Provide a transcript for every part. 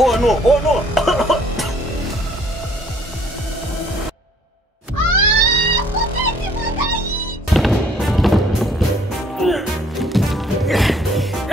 Oh, nu, oh, nu!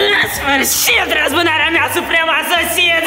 În sfârșit, răzbunarea mea supremă a sosit!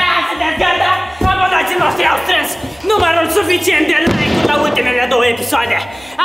Ah, Sunteți gata? Abonații noștri au strâns numărul suficient de like-uri la ultimele două episoade.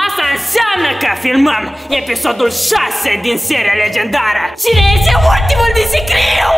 Asta înseamnă că filmăm episodul 6 din seria legendară. Cine este ultimul din sicriu?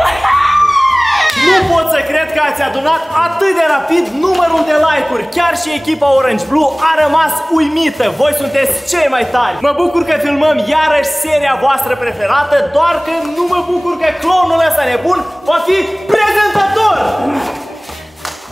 Nu pot să cred că ați adunat atât de rapid numărul de like-uri. Chiar și echipa Orange Blue a rămas uimită. Voi sunteți cei mai tari. Mă bucur că filmăm iarăși seria voastră preferată, doar că nu mă bucur că clownul ăsta nebun va fi prezentator.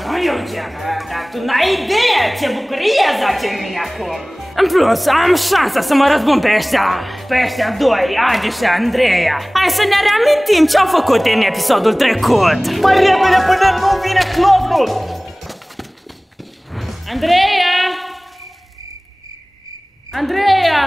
Nu, Eugen, dar tu n-ai idee ce bucurie zace în mine acum. În plus, am șansa să mă răzbun pe ăștia, pe ăștia doi, Adi și Andreea. Hai să ne reamintim ce au făcut în episodul trecut. Mai repede până nu vine clownul. Andreea! Andreea!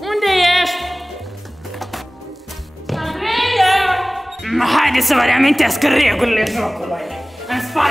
Unde ești? Andreea! Haideți să vă reamintesc regulile jocului.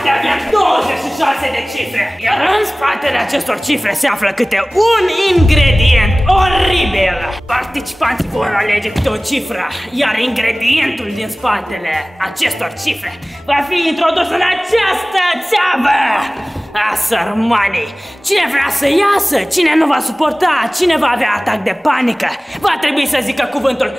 În spate avea 26 de cifre, iar în spatele acestor cifre se află câte un ingredient oribil. Participanții vor alege câte o cifră, iar ingredientul din spatele acestor cifre va fi introdus în această țeavă. A, sărmanii! Cine vrea să iasă, cine nu va suporta, cine va avea atac de panică, va trebui să zică cuvântul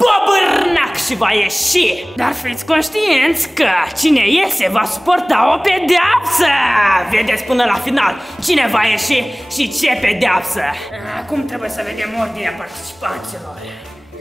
bobârnac și va ieși. Dar fiți conștienți că cine iese va suporta o pedeapsă. Vedeți până la final cine va ieși și ce pedeapsă. Acum trebuie să vedem ordinea participanților.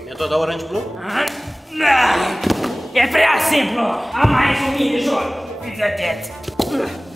Metoda Orange Blue? A? Da. E prea simplu! Am aici un mii de joc! Fiți atenți!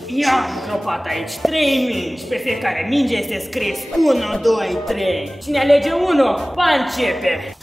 Ia am îngropat aici trei mingi, pe fiecare minge este scris 1, 2, 3 Cine alege 1, va începe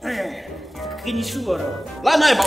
Câinișorul La naiba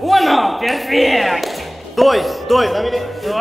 1! 1, perfect Doi, doi, la mine. 2,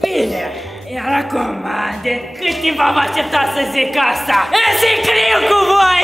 bine iar acum, de cât timp v-am așteptat să zic asta? Înscriu cu voi!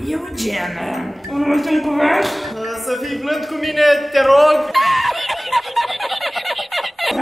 Eugen, un ultim cuvânt? Să fii blând cu mine, te rog.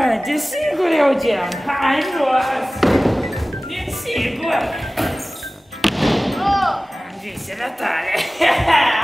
Ah, Desigur, Eugen! Hai jos! Desigur! Visele tale!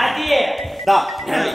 Adie! Da,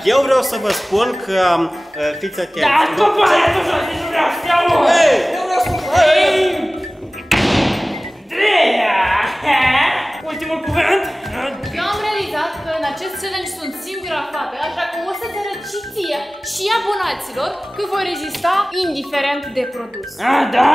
eu vreau să vă spun că uh, fiți atenți. Da, coboară tu jos, nici nu vreau să te aud! Ei, eu vreau să... Ei! Andreea! Ultimul cuvânt? Acest challenge sunt singura fată, așa că o să te arăt și ție și abonaților că voi rezista indiferent de produs. A, da?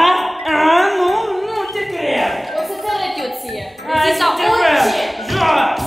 A, nu, nu te cred! O să te arăt eu ție. Hai Rezista să te văd! orice. Jos!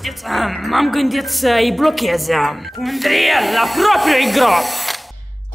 Știți, am- m-am gândit să-i blocheze cu un drill la propriul grob.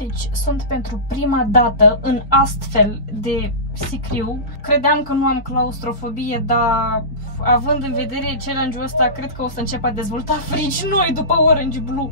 Deci sunt pentru prima dată în astfel de sicriu. Credeam că nu am claustrofobie, dar având în vedere challenge-ul ăsta, cred că o să încep a dezvolta frici noi după Orange Blue.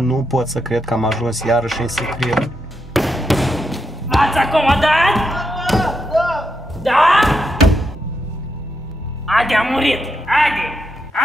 Nu pot să cred că am ajuns iarăși în secret. V-ați acomodat? Da? Adi a murit! Adi!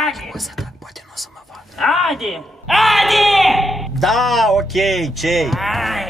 Adi! O să tac, poate nu o să mă vadă. Adi! Adi! Da, ok, ce Hai!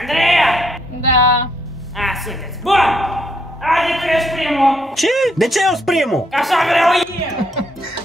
Andreea! Da. A, sunteți. Bun! Adi, tu ești primul! Ce? De ce eu sunt primul? Așa vreau eu!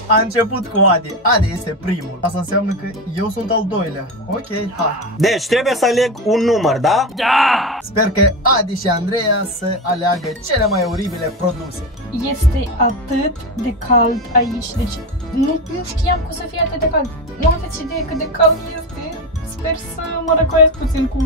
A început cu Adi. Adi este primul. Asta înseamnă că eu sunt al doilea. Ok, hai. Deci trebuie să aleg un număr, da? Da! Sper că Adi și Andreea să aleagă cele mai oribile produse. Este atât de cald aici, deci nu, nu știam că o să fie atât de cald. Nu aveți idee cât de cald este. Sper să mă răcoiesc puțin cu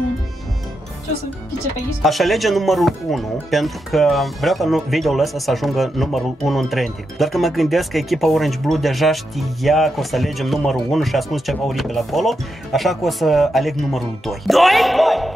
ce o să pice pe aici. Aș alege numărul 1 pentru că vreau ca nu- videoul ăsta să ajungă numărul 1 în trending. Doar că mă gândesc că echipa Orange Blue deja știa că o să alegem numărul 1 și a spus ceva oribil acolo, așa că o să aleg numărul 2. Doi?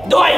Doi!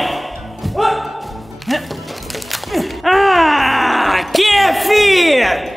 Ah, chefir!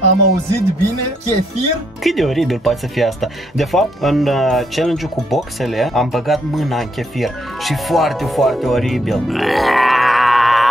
Am auzit bine? Chefir? Cât de oribil poate să fie asta? De fapt, în uh, challenge-ul cu boxele am băgat mâna în chefir și foarte, foarte oribil.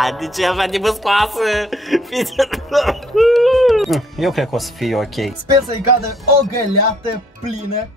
Ah, de ce așa de băscoasă? Fiți... Eu cred că o să fie ok. Sper să-i cadă o găleată plină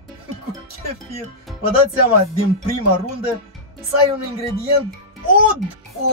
cu chefir. Vă dați seama, din prima rundă, să ai un ingredient ud! O,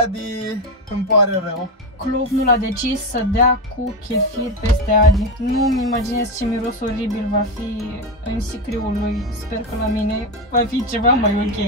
Adi, îmi pare rău. Clovnul a decis să dea cu chefir peste Adi. Nu-mi imaginez ce miros oribil va fi în sicriul lui. Sper că la mine va fi ceva mai ok.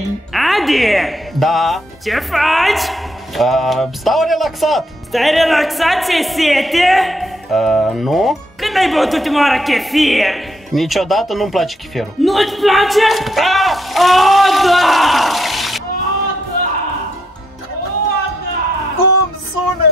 Adi, Da, ce faci? uh, stau relaxat. Stai relaxat, ți-e sete? Uh, nu? Când ai băut ultima oară chefir? Niciodată nu-mi place chefirul. Nu-ți place? Ah! O, da! O, da! O, da! Cum sună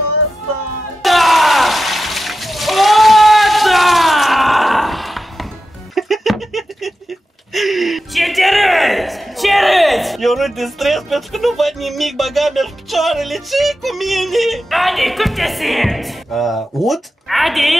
Ce te râzi? Ce râzi? Eu nu te stres pentru că nu văd nimic, băga mi picioarele, ce cu mine? Adi, cum te simți? Uh, ud? Adi?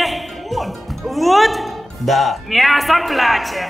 Ud. Ud? Da. Mie asta-mi place.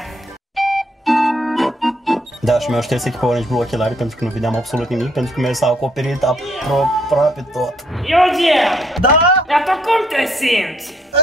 Da, și mi-au șters echipa Orange Blue ochelarii pentru că nu vedeam absolut nimic, pentru că mi s-a acoperit apro- aproape tot. Eugen, Da? dar tu cum te simți? Uh,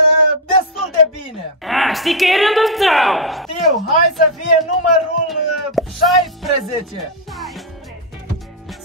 destul de bine. Ah, știi că e rândul tău. Știu, hai să fie numărul uh, 16.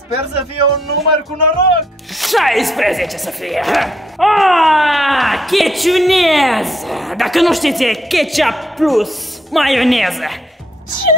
Sper să fie un număr cu noroc. 16 să fie. Ah, checiuneză. Dacă nu știți, e ketchup plus maioneză. Ce?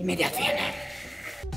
Imediat vine.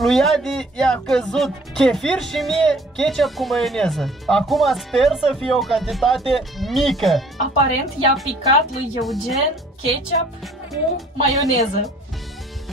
Lui Adi i-a căzut chefir și mie ketchup cu maioneză. Acum sper să fie o cantitate mică. Aparent i-a picat lui Eugen ketchup cu maioneză.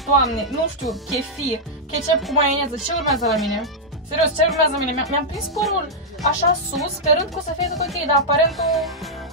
Doamne, nu știu, chefir, ketchup cu maioneză, ce urmează la mine? Serios, ce urmează la mine? Mi- Mi-am prins părul așa sus, sperând că o să fie tot ok, dar aparent o,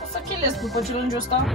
o să chelesc după challenge ăsta.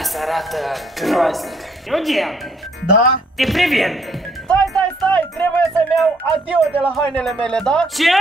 Asta arată groaznic. Eugen, Da? te previn. Stai, stai, stai! Trebuie să-mi iau adio de la hainele mele, da? Ce?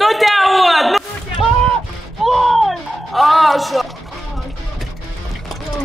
Nu te aud! Nu... Ah! Oi! Așa.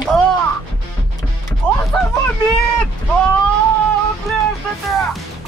Ah! O să vomit! Ah! Oprește-te!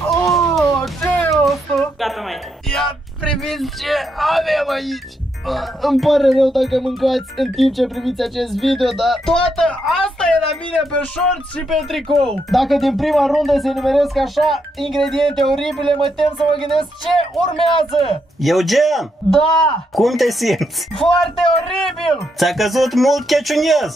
Oh, ce e asta? Gata, mai. Ia priviți ce avem aici! Ah, Îmi pare rău dacă mâncați în timp ce priviți acest video, dar toată asta e la mine pe short și pe tricou. Dacă din prima rundă se numeresc așa ingrediente oribile, mă tem să mă gândesc ce urmează. Eugen, Da, cum te simți? foarte oribil. Ți-a căzut mult checiunez.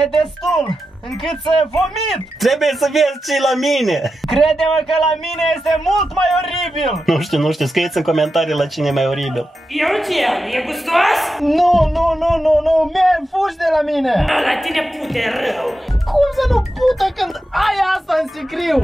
E destul încât să vomit. Trebuie să vezi ce la mine. Crede-mă că la mine este mult mai oribil. Nu știu, nu știu, scrieți în comentarii la cine e mai oribil. Eugen, e gustos? Nu, nu, nu, nu, nu, mi-e fugi de la mine. Da, la tine pute rău. Cum să nu pută când ai asta în sicriu?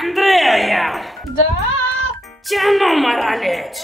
Andreea, Da! ce număr alegi?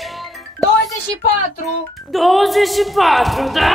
24! 24, da?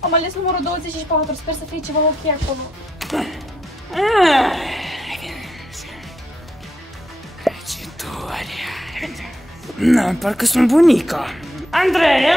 Am ales numărul 24, sper să fie ceva ok acolo. Ah, Răcitoare. Nu, parcă sunt bunica. Andreea,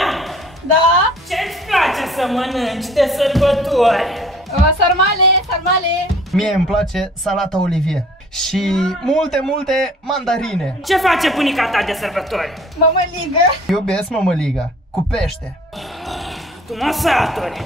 Da? ce-ți place să mănânci de sărbători? Uh, sarmale, sarmale! Mie îmi place salata olivier și multe, multe mandarine. Ce face bunica ta de sărbători? Mămăligă! Iubesc mămăliga cu pește. Tu masaturi!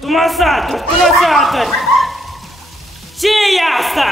Tu masaturi! Tu masaturi! Ce e asta?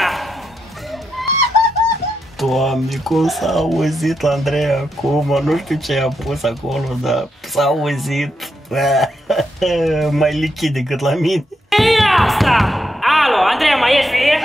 Doamne, cum s-a auzit la Andrei acum? Nu știu ce a pus acolo, dar s-a auzit mai lichid decât la mine. ce e asta? Alo, Andreea, mai ești vie?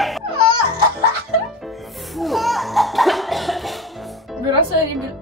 Miroase oribil.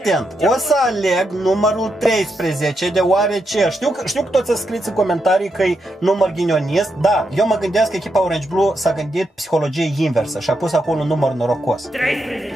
Atent, o să aleg numărul 13 deoarece știu că, știu că toți ați scris în comentarii că e număr ghinionist, da, eu mă gândesc că echipa Orange Blue s-a gândit psihologie inversă și a pus acolo un număr norocos. 13.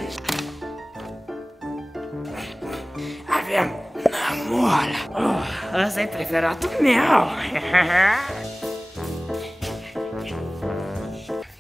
Avem namoala. Oh, ăsta e preferatul meu.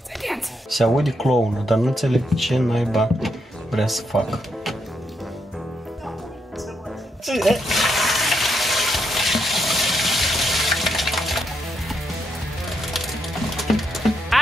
Vedeți? Se aude clownul, dar nu înțeleg ce naiba vrea să facă. Ce?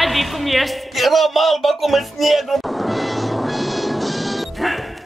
Adi, cum ești? Eram alb, acum sunt negru.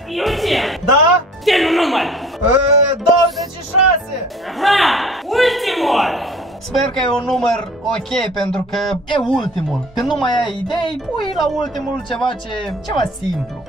Eugen, Da? te nu număr. Uh, 26! Aha, ultimul. Sper că e un număr ok pentru că e ultimul. Când nu mai ai idei, pui la ultimul ceva ce ceva simplu.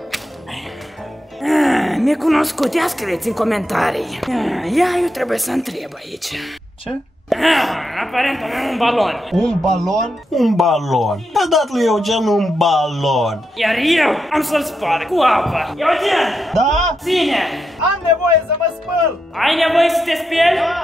Ah, Mi-e cunoscut, ia scrieți în comentarii. Ah, Ia, eu trebuie să întreb aici. Ce? Ah, Aparent avem un balon. Un balon? Un balon. A dat lui Eugen un balon. Iar eu am să-l spar cu apă. Eugen, Da? ține! Am nevoie să mă spăl! Ai nevoie să te speli? Da!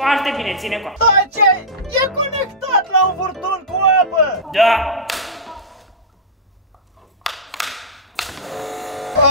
Foarte bine, ține cu apă. Da, ce? E conectat la un furtun cu apă! Da.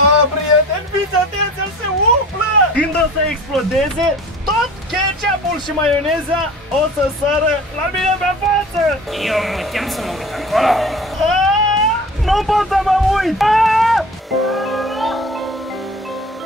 A, prieten, fiți atenți, el se umplă! Când o să explodeze, tot ketchupul și maioneza o să sară la mine pe față! Eu mă tem să mă uit acolo. A, nu pot să mă uit! A!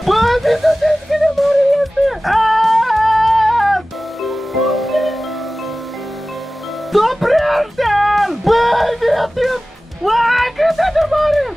Bă, fiți atenți cât de mare este! A! Oprește-l! Băi, fii atent! Uai, cât e de mare!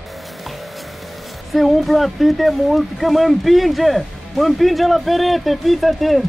Se umplă atât de mult că mă împinge! Mă împinge la perete, fiți atenți!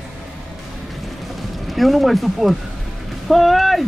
Eu nu mai suport! Hai!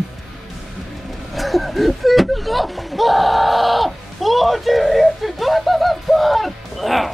Fiți Ah! Oh, ce rece! Gata, s-a spart! Ah,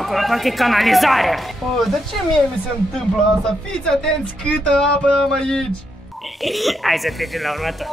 Acolo poate canalizarea. Oh, de ce mie mi se întâmplă asta? Fiți atenți câtă apă am aici! Hai să trecem la următor.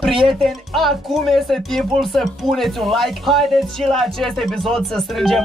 Prieteni, acum este timpul să puneți un like. Haideți și la acest episod să strângem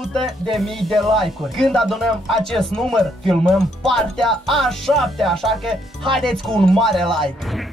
100 de mii de like-uri. Când adunăm acest număr, filmăm partea a șaptea, așa că haideți cu un mare like.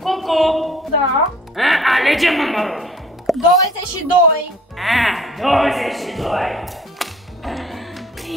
Cucu! Da. Ah, Alegem numărul. 22. Ah, 22.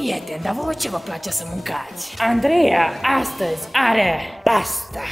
Prieten, dar vouă ce vă place să mâncați? Andreea astăzi are pasta.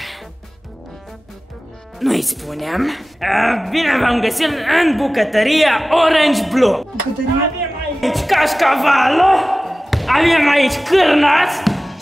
Nu-i spunem. Ah, Bine v-am găsit în bucătăria Orange Blue. Bucătăria? Avem aici cașcavală, avem aici cârnați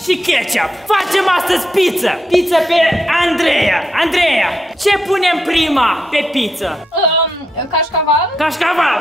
și ketchup. Facem astăzi pizza. Pizza pe Andreea. Andreea, ce punem prima pe pizza? Um, cașcaval? Cașcaval.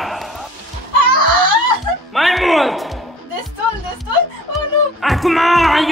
Mai mult. Destul, destul? Oh, nu. Acum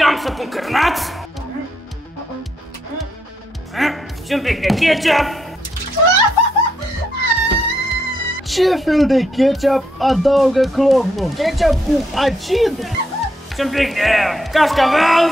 eu am să pun cârnați. Și un pic de ketchup. Ce fel de ketchup adaugă clovnul? Ketchup cu acid? Și un pic de cașcaval.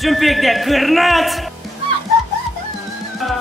Și un pic de cârnați.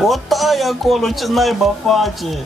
O tai acolo, ce naiba face?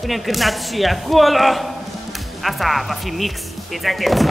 Punem cârnați și acolo. Asta va fi mix. Fiți atenți.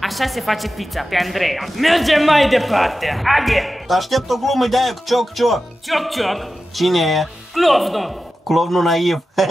Așa se face pizza pe Andreea. Mergem mai departe. Haide! Aștept o glumă de aia cu cioc cioc. Cioc, cioc. Cine e? Clovnul. Clovnul naiv.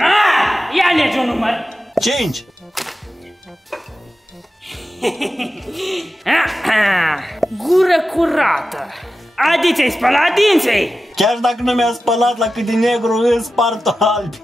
Ah! Ia alege un număr. 5. Ah, ah. Gură curată. Adi, ți-ai spălat dinții? Chiar dacă nu mi-a spălat la cât de negru îți spart albi.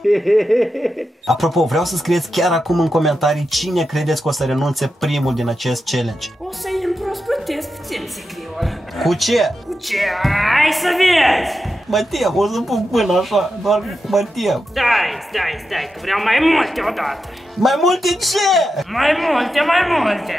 Apropo, vreau să scrieți chiar acum în comentarii cine credeți că o să renunțe primul din acest challenge. O să-i împrospătesc puțin sicriul. Cu ce? Cu ce? Hai să vezi! Mă tem, o să pun până așa, doar mă tem. Stai, stai, stai, că vreau mai multe odată. Mai multe ce? Mai multe, mai multe.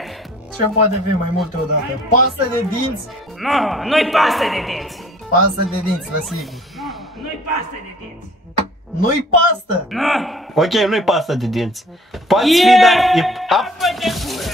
Ce poate fi mai multe odată? Pastă de dinți? Nu, nu-i pastă de dinți. Pastă de dinți, la sigur. Nu, nu-i pastă de dinți. Nu-i pastă! Nu. Ok, nu-i pastă de dinți. Poate E fi, dar e... A, apă de gură.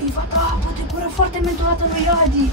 Îi va da apă de gură foarte mentolată lui Adi.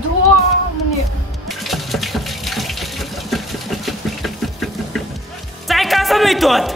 Doamne! Stai ca să nu-i tot.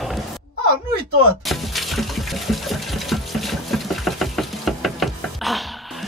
A, nu-i tot!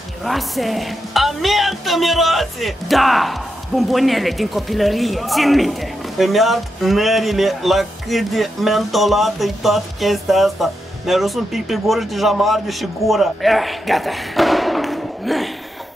Miroase. Amentă miroase! Da, bombonele din copilărie, țin minte. Îmi ard nările la cât de mentolată e toată chestia asta. Mi-a ajuns un pic pe gură și deja mă arde și gura. Ah, gata.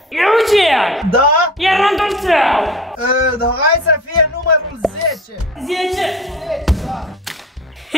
Eugen! Da? E rândul tău! Uh, da, hai să fie numărul 10! 10?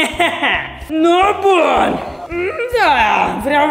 nu bun! Da, vreau...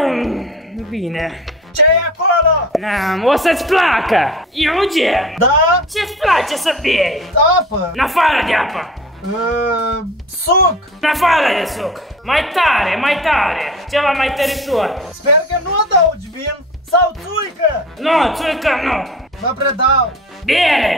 Bine. ce e acolo? Da, o să-ți placă! Eugen! Da? Ce-ți place să bei? Apă? În afară de apă! Uh, suc? În afară de suc! Mai tare, mai tare! Ceva mai tărișor! Sper că nu adaugi vin sau țuică! Nu, țuică, nu! Mă predau! Bere!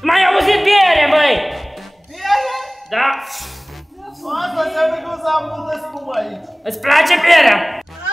Mai auzit bere, băi! Bere? Da? Asta înseamnă că o să am multă spumă aici. Îți place berea?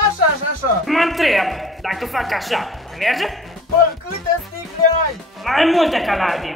Așa, așa, așa. Mă întreb, dacă fac așa, merge? Bă, câte sticle ai? Mai multe ca la Adi.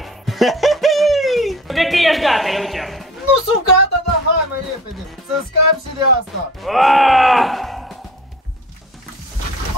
Cred că ești gata, Eugen. Nu sunt gata, dar hai mai repede. Să scap și de asta. Ah!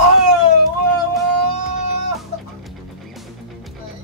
Oh, oh, oh.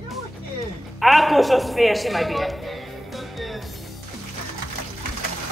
E ok. Acum și o să fie și mai bine.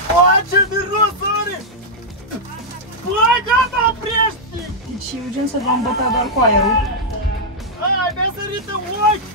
Bă, ce miros are! Băi, gata, oprește! Deci Eugen se va îmbăta doar cu aerul. Ai, mi-a sărit în ochi!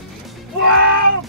Wow!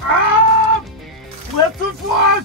Ah! Mă sufoc!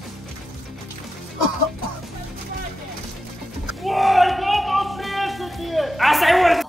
Băi, gata, oprește-te! Asta e urs!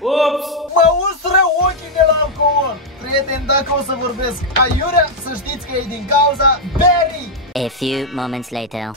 Ups! Mă ustură ochii de la alcool! Prieteni, dacă o să vorbesc aiurea, să știți că e din cauza Berry! A few moments later.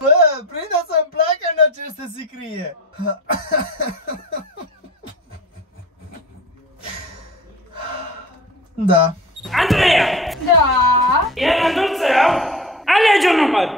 Bă, prinde să-mi placă în aceste sicrie! Da. Andreea! Da. E rândul tău? Alege un număr!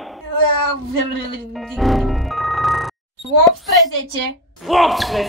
18. 18!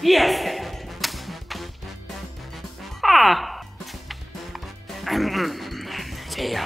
Este! Ah! Ce e?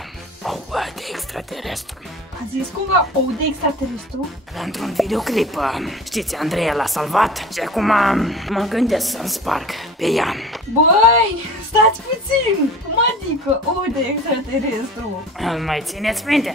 O de extraterestru. A zis cumva ou de extraterestru? Într-un videoclip, uh, știți, Andreea l-a salvat și acum uh, mă gândesc să-l sparg pe ea. Băi, stați puțin! Cum adică ou de extraterestru? Îl mai țineți minte?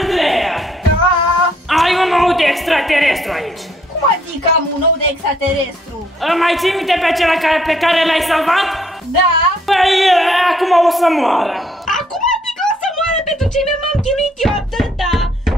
Andreea! Da. Ai un ou de extraterestru aici! Cum adică am un ou de extraterestru? Îl mai ții minte pe acela care, pe care l-ai salvat? Da. Păi, uh, acum o să moară! Acum adică o să moară pentru ce mi-am chinuit eu atâta?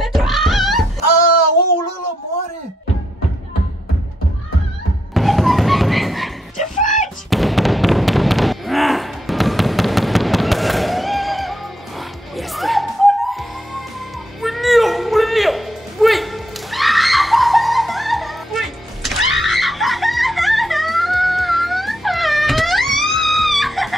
Pentru... Aaaa! A, oul ăla moare!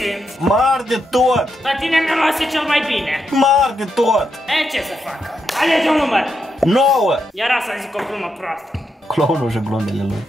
Cum te simți? Mar de tot! La tine mi-a luat cel mai bine. Mar de tot! E, ce să fac? Alege un număr. 9! Iar asta zic o glumă proastă. Clownul și glumele lui.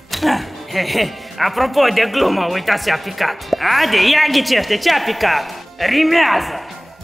Apropo de glumă, uitați ce a picat. Adi, ia ghicește, ce a picat? Rimează.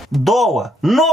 2! 9!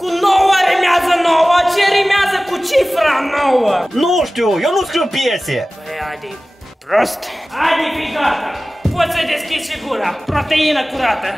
Cu nouă rimează nouă, ce rimează cu cifra nouă? Nu știu, eu nu scriu piese! Băi, Adi, prost. Adi, fii gata. Poți să deschizi și gura. Proteină curată.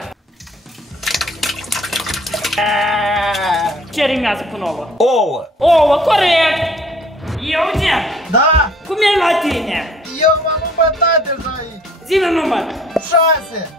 Ce rimează cu nouă? Ouă! Ouă, corect. Eugen, Da, cum e la tine? eu m-am îmbătat deja aici. Zi-mi număr. Șase.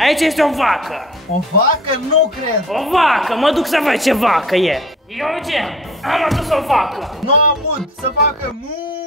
Aici este o vacă. O vacă? Nu cred. O vacă, mă duc să văd ce vacă e. Eugen, am adus o vacă. Nu aud să facă mu.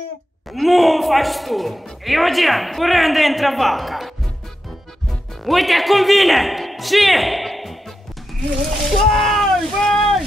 Nu faci tu. Eugen, curând intră vaca. Uite cum vine. Și... Vai, vai!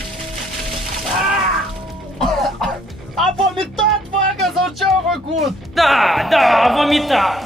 A vomitat vaca sau ce a făcut? Da, da, a vomitat.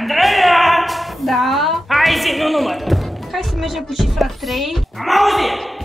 Andreea! Da. Hai zi, nu număr. Hai să mergem cu cifra 3. Am auzit.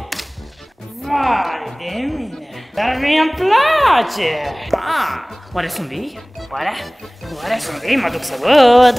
Vai de mine. Dar mie îmi place. Ah, oare sunt vii? Oare? Oare sunt vii? Mă duc să văd.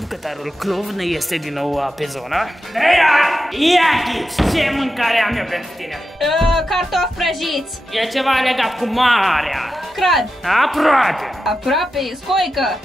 Bucătarul Clovn este din nou uh, pe zonă. Andreea! Ia ghici, ce mâncare am eu pentru tine? Uh, cartofi prăjiți. E ceva legat cu marea. Crad. Aproape. Aproape. Scoică.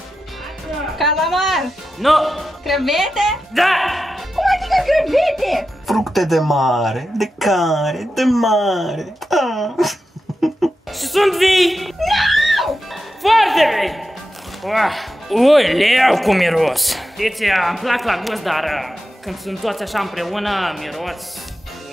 Calamar. Nu. Crevete. Da. Cum adică crevete? Fructe de mare, de care, de mare. Ah. Și sunt vii. Nu. Foarte vii. Ui, leu cu miros. Știți, îmi plac la gust, dar uh, când sunt toți așa împreună, miroți.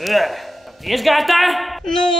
Ugh. Ești gata? Nu!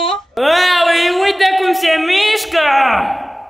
Ui, uite cum se mișcă!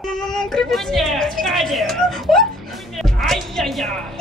Nu, nu, nu, cred că... Uite, cade! Ai, ai, ai!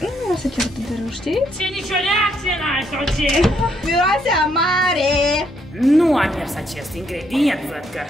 Nu o să cer atât de rău, știi? Ce nicio reacție n-ai sau ce? Miroase amare! Nu a mers acest ingredient, văd că.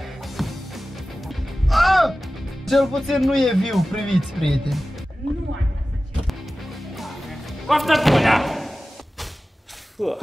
Ah! Cel puțin nu e viu, priviți, prieteni. Nu a mers acest. Poftă bună! Fuh.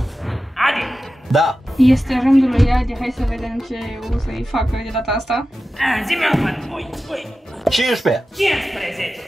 Adi! Da. Este rândul lui Adi, hai să vedem ce o să-i facă de data asta. Ah, Zi-mi un văd. Ui, ui. 15. 15.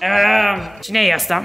Uh, cine e asta?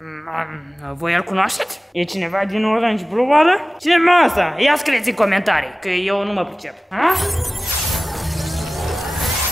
Mm, Voi îl cunoașteți? E cineva din Orange Blue oară? Cine e asta? Ia scrieți în comentarii, că eu nu mă pricep. Ha?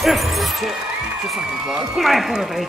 Ce, ce s-a întâmplat? Cum ai apărut aici?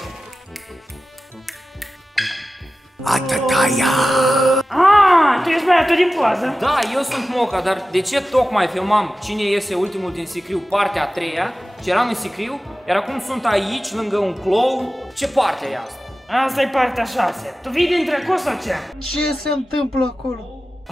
Ah, tu ești băiatul din poză. Da, eu sunt Moca, dar de ce tocmai filmam cine iese ultimul din Sicriu, partea a treia? Și eram în Sicriu, iar acum sunt aici, lângă un clown. Ce parte e asta? Asta e partea 6. Tu vii din trecut sau ce? Ce se întâmplă acolo?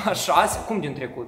A șase? Cum din trecut?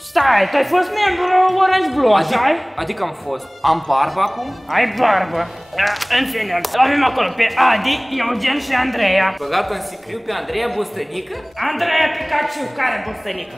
Stai, tu ai fost membru Orange Blue, așa Adică, adică am fost. Am barbă acum? Ai barbă. Ah, În fine, îl avem acolo pe Adi, Eugen și Andreea. Băgat în Sicriu pe Andreea Bostănică? Andreea Pikachu, care bostănică?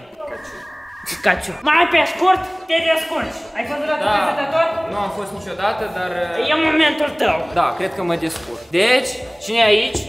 Pikachu. Mai pe scurt, te descurci. Ai fost vreodată Da, prezentator? nu am fost niciodată, dar... E momentul tău. Da, cred că mă descurc. Deci, cine e aici?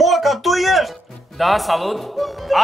Moca, tu ești! Da, salut.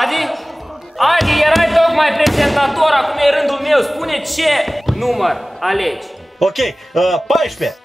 Adi? Adi, erai tocmai prezentator, acum e rândul meu. Spune ce număr alegi. Ok, uh, 14.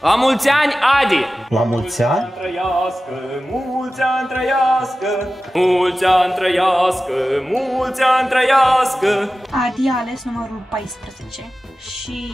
La mulți ani, Adi! La mulți ani? Trăiască, mulți ani trăiască, mulți ani trăiască, mulți ani trăiască. Adi a ales numărul 14 și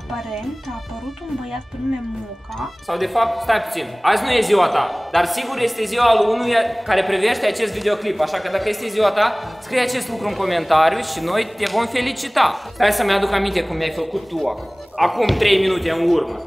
aparent a apărut un băiat pe nume Moca. Sau de fapt, stai puțin, azi nu e ziua ta, dar sigur este ziua lui unuia care privește acest videoclip, așa că dacă este ziua ta, scrie acest lucru în comentariu și noi te vom felicita. Stai să-mi aduc aminte cum mi-ai făcut tu acum, acum 3 minute în urmă.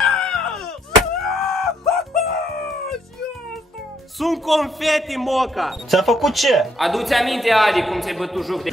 Sunt confeti, Moca! Ți-a făcut ce? Adu-ți aminte, Adi, cum ți-ai bătut joc de...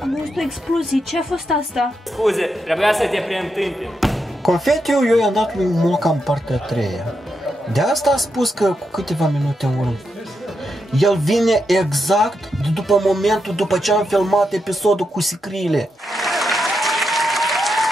Au! Ce-a făcut? Am auzit o explozie. Ce a fost asta? Scuze, trebuia să te preîntâmpin. Confetiul eu i-am dat lui Moca în partea a treia. De asta a spus că cu câteva minute în urmă. El vine exact de după momentul după ce am filmat episodul cu sicriile.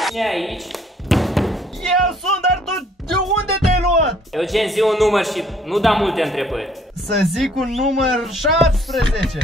Cine e aici? Eu sunt, dar tu de unde te-ai luat? Eugen, zi un număr și nu da multe întrebări. Să zic un număr 17.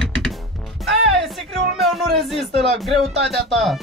Ei, sicriul meu nu rezistă la greutatea ta.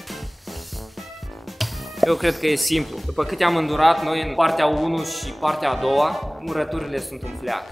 Eu cred că e simplu. După câte am îndurat noi în partea 1 și partea a doua, murăturile sunt un fleac.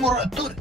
Murături.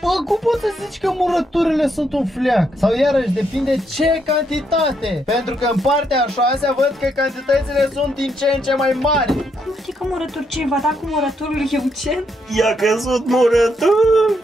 Bă, cum poți să zici că murăturile sunt un fleac? Sau iarăși depinde ce cantitate. Pentru că în partea a șasea văd că cantitățile sunt din ce în ce mai mari. Cum știi că murături ce va da cu murătorul Eugen? I-a căzut murătul!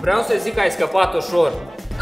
Vreau să zic că ai scăpat ușor.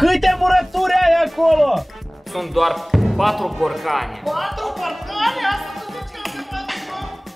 Câte murături ai acolo? Sunt doar 4 borcane. Patru parcane? Asta tu zici că se poate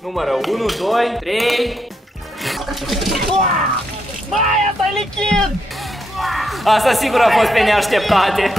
Numără 1, 2, 3... Mai, asta e lichid! Asta sigur a fost pe neașteptate.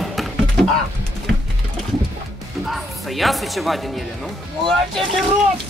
Să iasă ceva din ele, nu? Bă, ce miros!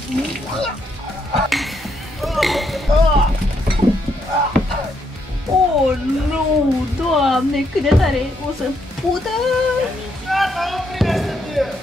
Oh, nu, doamne, cât de tare o să pută!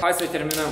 Hai să terminăm.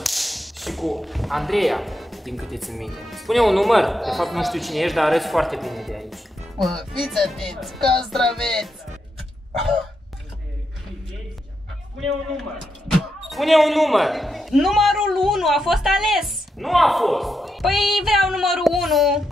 Și cu Andreea, din câte țin minte. Spune un număr. De fapt nu știu cine ești, dar arăți foarte bine de aici. Bă, fiți atenți, castraveți! Spune un număr. Spune un număr. Numărul 1 a fost ales! Nu a fost. Păi vreau numărul 1!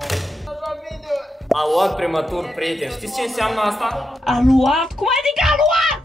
A luat prematur prieten. Știți ce înseamnă asta? A luat? Cum adică a luat?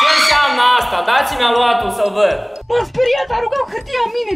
Ce înseamnă asta? Dați-mi aluatul să-l văd. M-a speriat, a rugat hârtia în mine!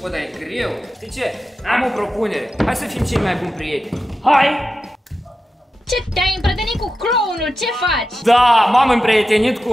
Bă, dar e greu. Știi ce? Am o propunere. Hai să fim cei mai buni prieteni. Hai! Ce, te-ai împrietenit cu clownul? Ce faci? Da, m-am împrietenit cu...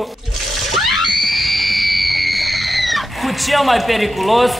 Cu cel mai periculos.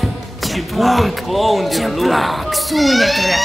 și bun clown din Ce-mi lume. plac sunetele.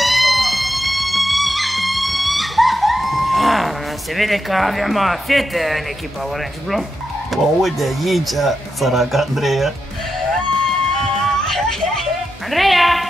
Ah, se vede că avem uh, fete în echipa Orange Blue. O uite aici, săraca Andreea. Andreea!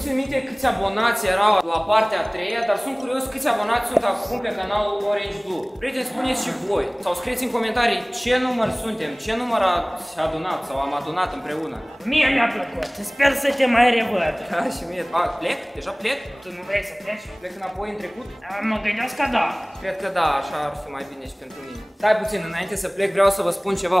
Nu ți minte câți abonați erau la partea a treia, dar sunt curios câți abonați sunt acum pe canalul Orange Blue. Prieteni, spuneți și voi, sau scrieți în comentarii ce număr suntem, ce număr ați adunat sau am adunat împreună. Mie mi-a plăcut. Sper să te mai revăd. Da, și mie. A, plec? Deja plec? Tu nu vrei să pleci? Plec înapoi în trecut? Ah, Mă gândesc că da. Cred că da, așa ar fi mai bine și pentru mine. Stai puțin, înainte să plec vreau să vă spun ceva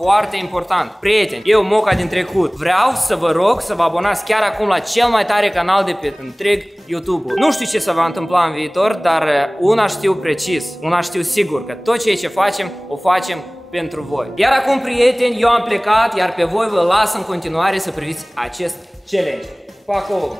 foarte important. Prieteni, eu Moca din trecut, vreau să vă rog să vă abonați chiar acum la cel mai tare canal de pe întreg YouTube. Nu știu ce se va întâmpla în viitor, dar uh, una știu precis, una știu sigur că tot ceea ce facem, o facem pentru voi. Iar acum, prieteni, eu am plecat, iar pe voi vă las în continuare să priviți acest challenge. Pa acolo!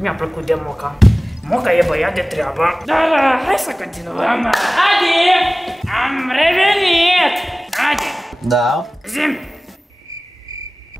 Mi-a plăcut de Moca. Moca e băiat de treabă. Dar uh, hai să continuăm. Adi! Am revenit! Adi! Da. Zim!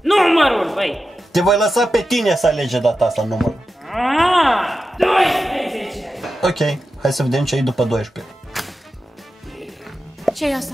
Numărul, băi! Te voi lăsa pe tine să alege data asta numărul. Ah, 12! Ok, hai să vedem ce ai după 12. ce e asta?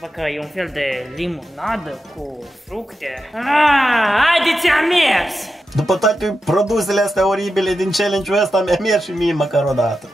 Bă, că e un fel de limonadă cu fructe. Ah, haide ți-a mers! După toate produsele astea oribile din challenge-ul ăsta, mi-a mers și mie măcar o dată.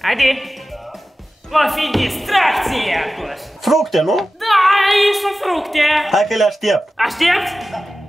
Haide! Va fi distracție acum. Fructe, nu? Da, aici sunt fructe. Hai că le aștept. Aștept?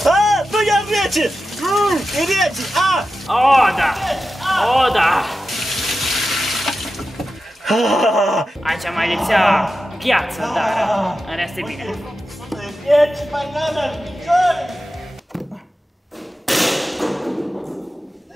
A, nu ia rece! Mm, e rece! A! O, da. O, da. Aici mai lipsea gheață, dar în rest e bine. Rece, banana, în picioare!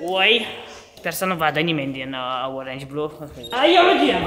Oi, sper să nu vadă nimeni din uh, Orange Blue. Ai eu gem.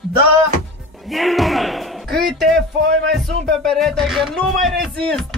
Da! Gem numărul. Câte foi mai sunt pe perete că nu mai rezist!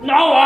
Nouă.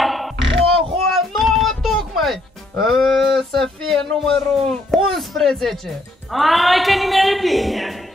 Oho, nouă tocmai! Uh, să fie numărul 11! Ai că nimeni bine.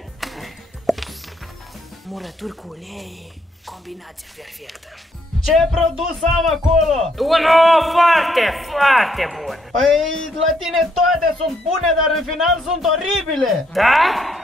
Murături cu ulei, combinație perfectă. Ce produs am acolo? Unul foarte, foarte bun. Păi, la tine toate sunt bune, dar în final sunt oribile! Da?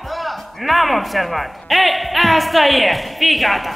Da. N-am observat. Ei, asta e. Fii gata.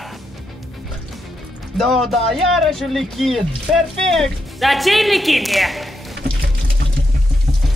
Da, da, iarăși un lichid! Perfect! Dar ce-i lichid e?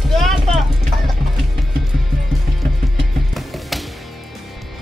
Gata!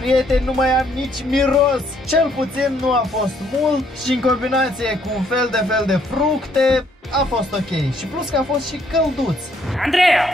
Prieteni, nu mai am nici miros. Cel puțin nu a fost mult și în combinație cu un fel de fel de fructe a fost ok. Și plus că a fost și călduț. Andreea,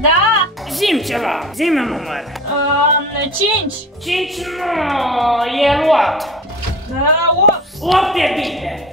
Da, zim ceva. Zim un număr. um, 5. 5 nu e luat. Da, 8. 8 e bine.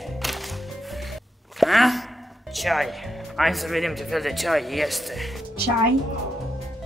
Ha? Ceai. Hai să vedem ce fel de ceai este. Ceai?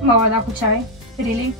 Mă va da cu ceai? Really?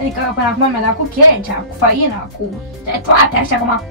Adică până acum mi-a dat cu chencea, cu faina, cu de toate așa cum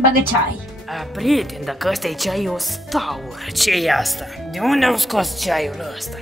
Bagă ceai. A, prieten, dacă ăsta e ceai, eu stau. ce e asta? De unde au scos ceaiul ăsta?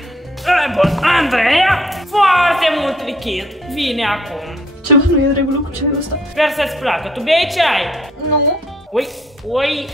A, bun, Andreea, foarte mult lichid. Vine acum. Ceva nu e în regulă cu ceaiul ăsta. Sper să-ți placă. Tu bei ceai? Nu. Ui, ui.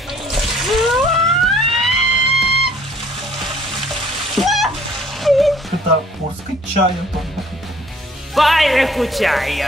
Cât a pus, cât ceaiul Baile cu ceai.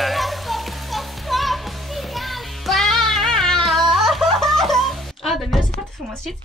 A, dar miroase foarte frumos, știți?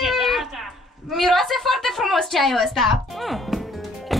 Ce gata? Miroase foarte frumos ceaiul ăsta.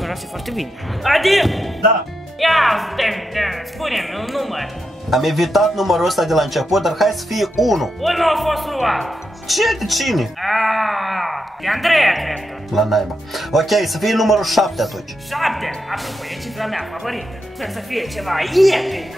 Miroase foarte bine. Adi, Da. ia, dă-mi, dă spune-mi un număr. Am evitat numărul ăsta de la început, dar hai să fie 1. Unul a fost luat. Ce? De cine? Ah, de Andreea, cred că. La naiba. Ok, să fie numărul 7 atunci. Șapte! Apropo, e cifra mea favorită. Sper să fie ceva epic.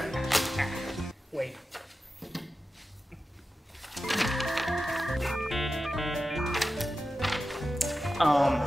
Ui. Um,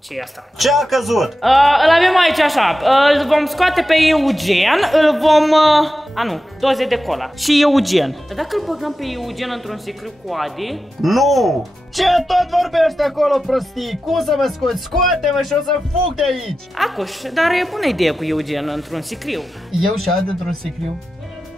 ce e asta? Ce a căzut? Uh, îl avem aici așa, uh, îl vom scoate pe Eugen, îl vom uh, A, nu, doze de cola. Și Eugen. Dar dacă îl băgăm pe Eugen într-un secret cu Adi, Nu! Ce tot vorbești acolo, prostii? Cum să mă scoți? Scoate-mă și o să fug de aici! Acuș, dar e bună idee cu Eugen într-un sicriu. Eu și Adi într-un sicriu?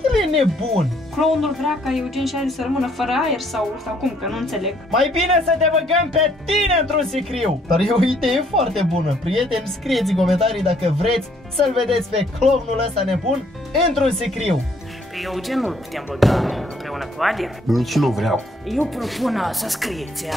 El e nebun! Clownul vrea ca Eugen și Adi să rămână fără aer sau, sau cum, că nu înțeleg. Mai bine să te băgăm pe tine într-un sicriu! Dar e o idee foarte bună. Prieteni, scrieți în comentarii dacă vreți să-l vedeți pe clownul ăsta nebun într-un sicriu. Pe Eugen nu-l putem băga împreună cu Adi. Nici nu vreau. Eu propun uh, să scrieți uh,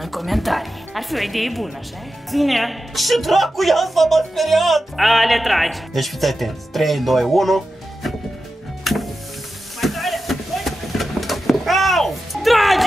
în comentarii. Ar fi o idee bună, așa Ține! Ce dracu e asta? M-a speriat! A, le tragi. Deci fiți atenți. 3, 2, 1.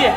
Trage!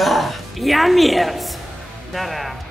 Ah! I-a mers. Dar, uh,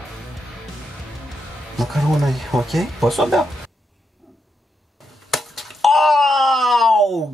Măcar una e ok? Poți să o dea? Au!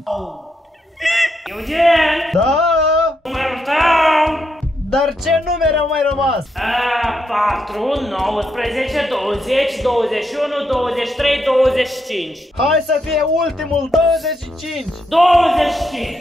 Eugen! Da? Numărul tău! Dar ce numere au mai rămas? A, 4, 19, 20, 21, 23, 25. Hai să fie ultimul 25! 25!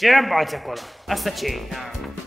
Ce bați acolo? Asta ce e?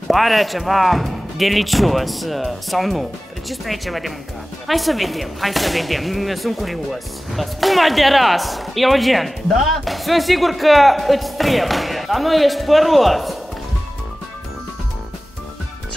Pare ceva delicios uh, sau nu? Precis e ceva de mâncat. Hai să vedem, hai să vedem, sunt curios. Spuma de ras, Eugen, Da? sunt sigur că îți trebuie, dar nu ești păros.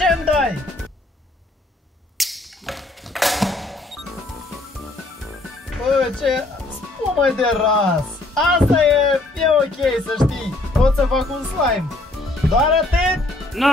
Ce-mi dai? Bă, ce spumă de ras! Asta e, e ok să știi. Pot să fac un slime. Doar atât? Nu,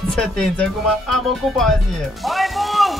Fiți atenți, acum am ocupație. Mai mult!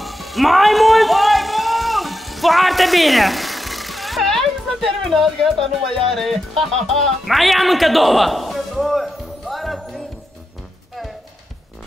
mai mult, Mai mult! foarte bine. Hai, s-a terminat, gata, nu mai are. Mai am încă două.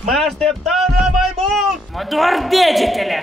Mai așteptam la mai mult! Mă dor degetele.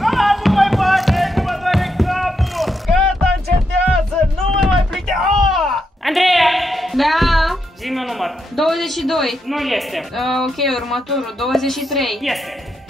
A, nu mai poate, nu mă doare capul! Gata, încetează, nu mă mai plicte... A! Andreea, Da, zi-mi un număr. 22. Nu este. Uh, ok, următorul, 23. Este.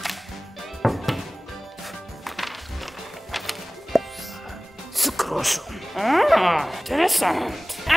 Suc roșu. Ah, interesant.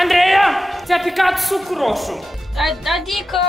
Andreea, ți-a picat suc roșu. A- adică...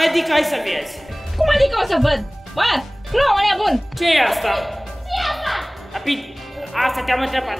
Adică hai să vezi. Cum adică o să văd? Bă, clown nebun! Ce e asta? Ce e asta? Api, asta te-am întrebat.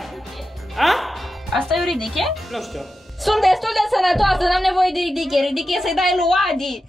A? Asta e o ridiche? Nu știu. Sunt destul de sănătoasă, n-am nevoie de ridiche. Ridiche să-i dai lui Adi.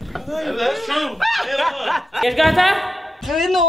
Ești gata? Nu?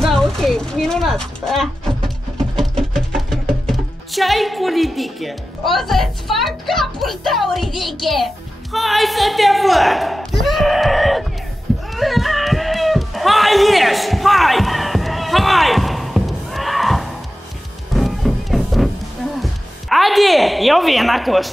Da, ok, minunat. Ah. Ce ai cu ridiche? O să-ți fac capul tău, ridiche! Hai să te văd! Hai, ieși! Hai! Hai! Adi, eu vin acuș.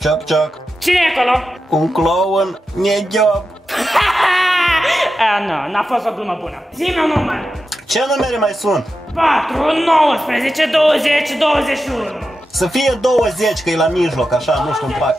Cioc, cioc. Cine e acolo? Un clown negiob. A, nu, n-a fost o glumă bună. Zi-mi un număr. Ce numere mai sunt? 4, 19, 20, 21. Să fie 20, că e la mijloc, așa, nu știu, îmi plac.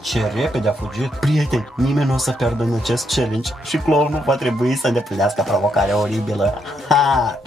Ce repede a fugit. Prieteni, nimeni nu o să pierdă în acest challenge și clownul va trebui să îndeplinească provocarea oribilă. Ha!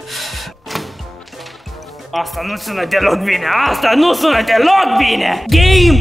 Asta nu sună deloc bine, asta nu sună deloc bine! Game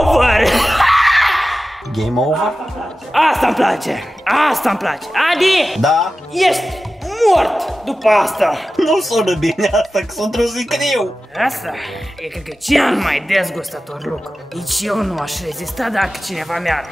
over! Game over? Asta-mi place, asta-mi place. Adi, Da? ești mort după asta. Nu sună bine asta, că sunt un sicriu. Asta e cred că cel mai dezgustător lucru. Nici eu nu aș rezista dacă cineva mi-ar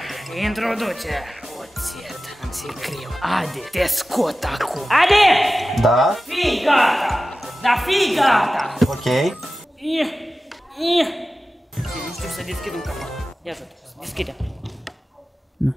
introduce oțet în sicriu. Adi, te scot acum. Adi, Da? fii gata! Da, fii gata! Ok. Ia, ia. Nu știu să deschid un capac. Ia ajută, deschide. Nu.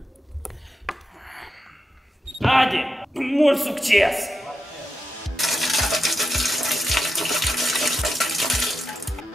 Adi, mult succes!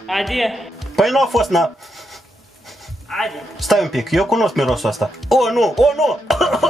Adi, Păi nu a fost, na... Adi, Stai un pic, eu cunosc mirosul ăsta. O, nu, o, nu!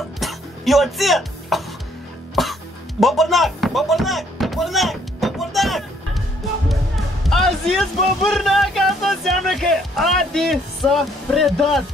E oțet! Băbârnac! Băbârnac! Băbârnac! Băbârnac! A zis băbârnac, asta înseamnă că Adi s-a predat.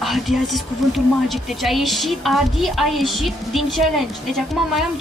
Adi a zis cuvântul magic, deci a ieșit, Adi a ieșit din challenge. Deci acum mai am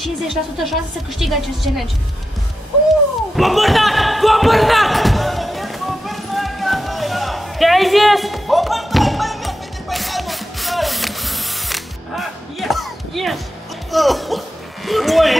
50% șanse să câștig acest challenge. Uh! Gobărnac! Gobărnac! Ce-ai zis? Ah, Yes, yes! Ui!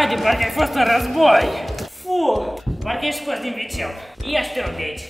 Adi, parcă ai fost în război! Fu! Parcă ești scos din viceu! Ieși te rog de aici!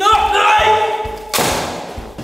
Nu! Nu!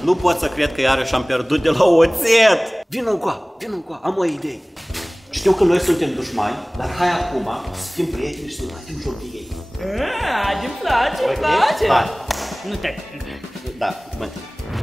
Nu pot să cred că iarăși am pierdut de la oțet! Vino încoa, vino încoa, am o idee. Știu că noi suntem dușmani, dar hai acum să fim prieteni și să ne mai fim jurghii. Ah, Adi, îmi place, îmi Ok? place! Hai. Nu te... Da, mă.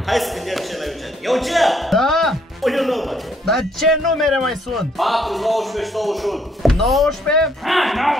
Hai să vedem ce la Eugen. Eugen! Da? Pune un număr. Dar ce numere mai sunt? 4, 19 și 21. 19? Ah, nu!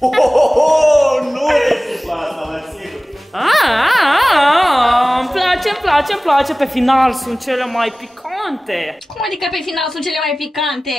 Ho, ho, ho, ho! Nu ești la asta, la sigur. Ah, ah, ah, îmi place, îmi place, îmi place. Pe final sunt cele mai picante. Cum adică pe final sunt cele mai picante?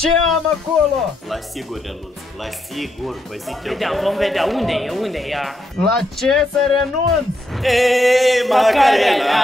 Ce am acolo? La sigur, Renuț, la sigur, vă zic eu. Vedea, vom vedea unde e, unde e ea. La ce să renunț? Eee, Macarena!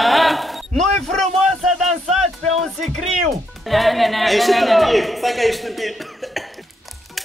Nu-i frumos să dansați pe un sicriu! Na, na, na, Ai ieșit na, na, un na. pic, stai că ai ieșit un pic.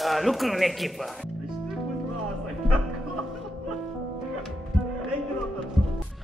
Ah, Lucru în echipă.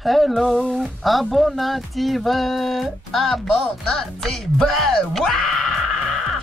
Hello, abonați-vă! Abonați-vă! Wow!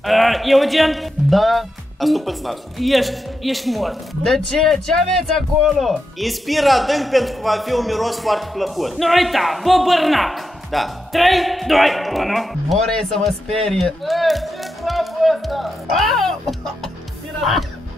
Ah, Eugen, Da? Astupă-ți nasul. ești, ești mort. De ce? Ce aveți acolo? Inspiră adânc pentru că va fi un miros foarte plăcut. Nu uita, bobărnac. Da. 3, 2, 1. Vorei să mă sperie. ce capul ăsta? Au!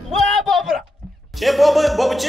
Bă, bobra! Ce, Bobă? Bobă, ce?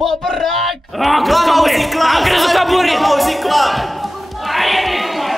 Bobrac! Ah, am crezut că a murit. Am crezut că a murit. Am auzit clar. Hai, e bine.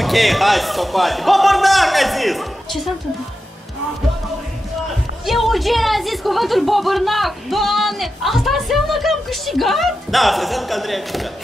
Ok, hai să o bate. Bobărnac a zis! Ce s-a întâmplat? Eugen a zis cuvântul bobărnac! Doamne, asta înseamnă că am câștigat? Da, să înseamnă că Andrei a câștigat.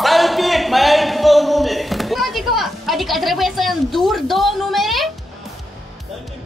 Stai un pic, mai ai încă două numere. Cum adică, mă? Adică trebuie să îndur două numere?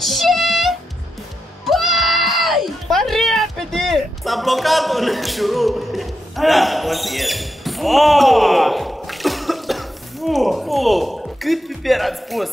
Ce? S-a blocat un șurub. Da, o să ies. Oh! Oh, Cât piper ați pus?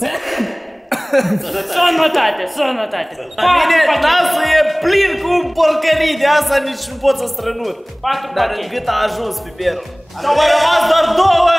Sănătate, sănătate. La mine Patru pachete. nasul e plin cu porcării, de asta nici nu pot să strănut. Patru Dar în pachete. gât a ajuns piperul. Și au mai rămas doar două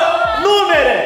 numere!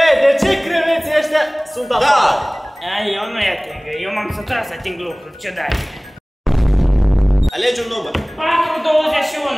Ei, de ce creveții ăștia sunt afară? Da! Ai, eu nu ating, eu m-am săturat să ating lucruri, ce dai? Alege un număr. 4, 21.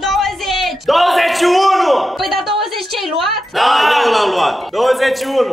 20! 21! Păi da 20 ce-ai luat? Da, eu l-am luat. 21!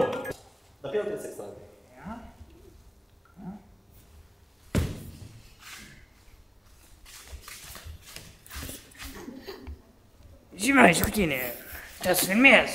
Dar pe el trebuie să. Zi mai și cu tine. Să filmez.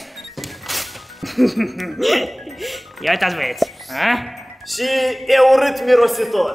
Ia uitați băieți. A? Și e urât mirositor.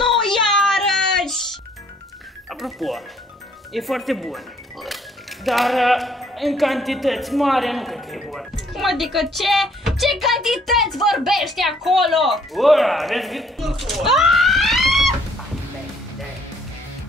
Nu iarăși! Apropo, e foarte bun. Dar uh, în cantități mari nu cred că e bun. Cum adică ce? Ce cantități vorbești acolo? Ura, vezi că...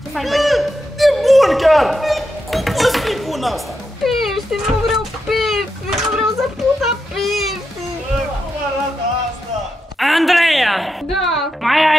Ce faci, băi? E bun chiar! Cum poți fi bun asta? Pește, nu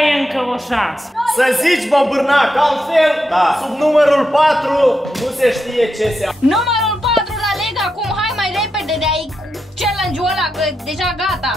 mai ai încă o șansă. Să zici băbârnac, altfel, Da. sub numărul 4 nu se știe ce se Numărul 4 la leg acum, hai mai repede de aici. Challenge-ul ăla, că deja gata.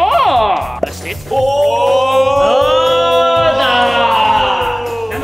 Oh! Găsit? Oh, da!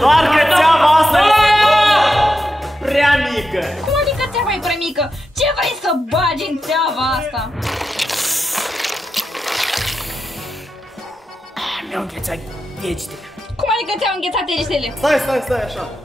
Doar că țeava asta Da! este prea mică. Cum adică țeava e prea mică? Ce vrei să bagi în țeava asta? Mi-au înghețat degetele. Cum adică ți-au înghețat degetele? Stai, stai, stai, așa.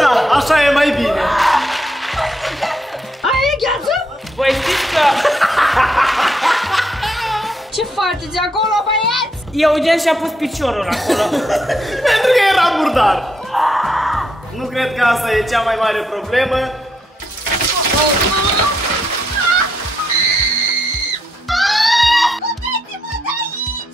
Da, așa e mai bine. Aia e gheață? Voi știți că Ce faceți acolo, băieți? Eugen și-a pus piciorul acolo. Pentru că era murdar. Nu cred că asta e cea mai mare problemă.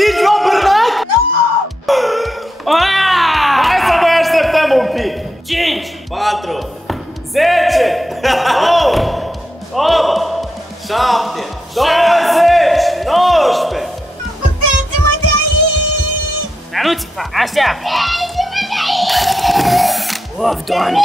Silvio Bernat? No! Hai să mai așteptăm un pic. 5, 4, 10, 9, 8, 7, 20, 19. Puteți-mă de aici! Dar nu-ți fac, așa. Puteți-mă de aici! Of, doamne!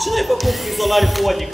Ce n-ai făcut cu izolare fonic?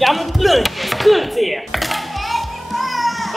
I-am plâns, scâlție!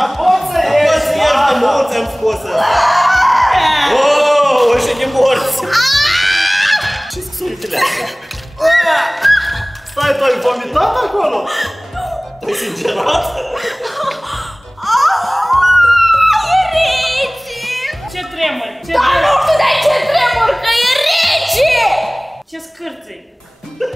Dar poți să Bă, ieși! să ieși de morți am scos Oh, și de morți! Ce-s cu suletele astea? Stai, tu ai vomitat acolo? Ai sângerat? Ce tremur, ce Da, tremur, nu știu de ce tremur, că e rece! ce scârții!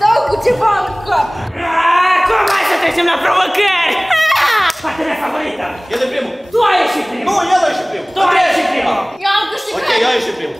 Dau cu ceva în cap. Ah, Cum hai să trecem la provocări? Partea favorită! E de primul! Tu ai ieșit primul! Nu, el a ieșit primul! Tu ai ieșit primul! Eu am Ok, câștigat. eu a ieșit primul!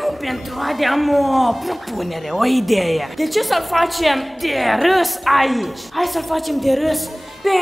Eu pentru Adi am o propunere, o idee. De ce să-l facem de râs aici? Hai să-l facem de râs pe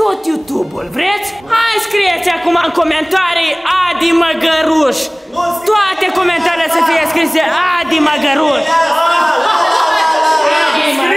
tot YouTube-ul, vreți? Hai scrieți acum în comentarii Adi Măgăruș! Toate comentariile să fie scrise Adi Măgăruș! Adi Măgăruș!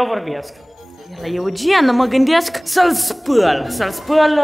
Eu vorbesc. La Eugen mă gândesc să-l spăl, să-l spăl...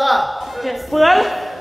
Da. Te spăl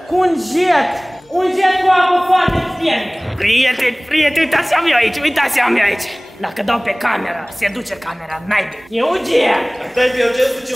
cu un jet. Un jet cu apă foarte fierbe. Prieteni, prieteni, uitați-mi eu aici, uitați-mi eu aici. Dacă dau pe camera, se duce camera, naibii. Eugen! Dai pe Eugen cu ce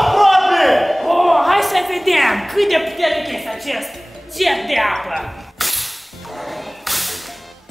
Aproape! Oh, hai să vedem cât de puternic este acest jet de apă.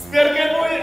Sper că nu e...